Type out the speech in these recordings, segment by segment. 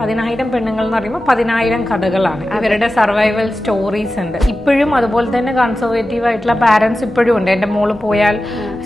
പതിനായിരം പെണ്ണുങ്ങൾ എന്ന് പറയുമ്പോൾ പതിനായിരം കഥകളാണ്. അവരുടെ സർവൈവൽ സ്റ്റോറീസ് ഉണ്ട്. ഇപ്പോഴും അതുപോലെ തന്നെ കൺസർവേറ്റീവ് ആയിട്ടുള്ള പാരൻസ് ഇപ്പോഴും ഉണ്ട്. എന്റെ മോൾ പോയാൽ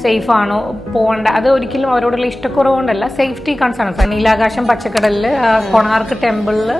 സേഫ് ആണോ? പോകണ്ട അത് ഒരിക്കലും അവരോടുള്ള ഇഷ്ടക്കുറവുകൊണ്ടല്ല. സേഫ്റ്റി കൺസേൺസ് നീലാകാശം പച്ചക്കടലിൽ കൊണാർക്ക് ടെമ്പിളിൽ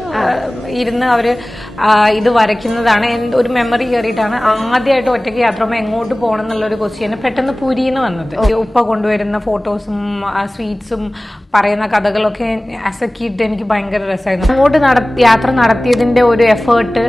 ഇരുന്ന് അവർ ഇത് വരയ്ക്കുന്നതാണ്. ഒരു മെമ്മറി കയറിയിട്ടാണ് ആദ്യമായിട്ട് ഒറ്റയ്ക്ക് യാത്ര പോകുമ്പോൾ എങ്ങോട്ട് പോകണം എന്നുള്ള ഒരു ക്വസ്റ്റ്യന് പെട്ടെന്ന് പുരിന്ന് വന്നത്. ഉപ്പ കൊണ്ടുവരുന്ന ഫോട്ടോസും സ്വീറ്റ്സും പറയുന്ന കഥകളൊക്കെ ആസ് എ എനിക്ക് ഭയങ്കര രസമായിരുന്നു. അങ്ങോട്ട് നടത്തി യാത്ര നടത്തിയതിന്റെ ഒരു എഫേർട്ട്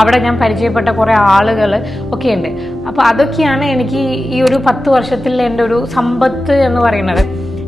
അവിടെ ഞാൻ പരിചയപ്പെട്ട കുറേ ആളുകൾ ഒക്കെ ഉണ്ട്. അപ്പോൾ അതൊക്കെയാണ് എനിക്ക് ഈ ഒരു പത്ത് വർഷത്തിൽ എന്റെ ഒരു സമ്പത്ത് എന്ന് പറയുന്നത്.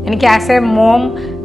എനിക്ക് ആസ് എ മോം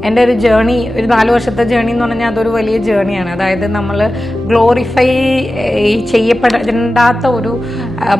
എന്റെ ഒരു ജേണി ഒരു നാല് വർഷത്തെ ജേണി എന്ന് പറഞ്ഞാൽ അതൊരു വലിയ ജേണിയാണ് അതായത് നമ്മൾ ഗ്ലോറിഫൈ ചെയ്യപ്പെടേണ്ടാത്ത ഒരു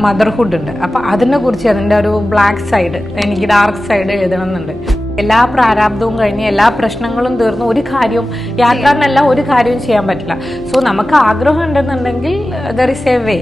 മദർഹുഡ് ഉണ്ട്. അപ്പോൾ അതിനെ കുറിച്ച് അതിന്റെ ഒരു ബ്ലാക്ക് സൈഡ് എനിക്ക് ഡാർക്ക് സൈഡ് എഴുതണമെന്നുണ്ട്. എല്ലാ പ്രാരാബ്ദവും കഴിഞ്ഞ് എല്ലാ പ്രശ്നങ്ങളും തീർന്ന് ഒരു കാര്യവും യാത്ര എന്നല്ല ഒരു കാര്യവും ചെയ്യാൻ പറ്റില്ല. സോ നമുക്ക് ആഗ്രഹം ഉണ്ടെന്നുണ്ടെങ്കിൽ ദർ ഇസ് എ വേ